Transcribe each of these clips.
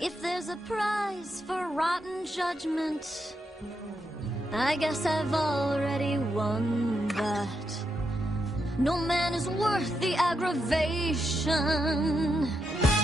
If there's a prize for rotten judgment, I guess I've already won that. No man is worth the aggravation.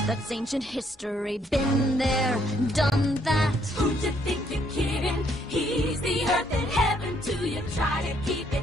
That's ancient history, been there, done that. Who'd you think you're kidding? He's the earth and heaven to you. Try to keep it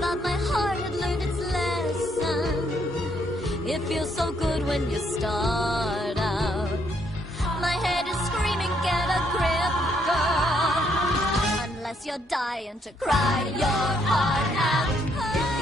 thought my heart had learned its lesson. It feels so good when you start out. My head is screaming, get a grip, girl. Unless you're dying to cry your heart out.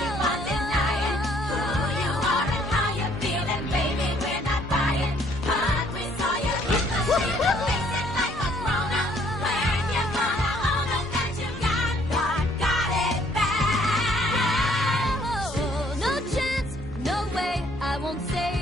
I won't say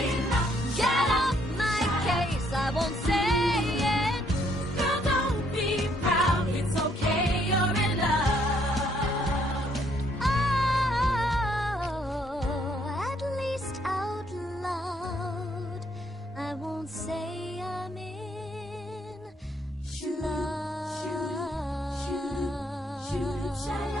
Shalom.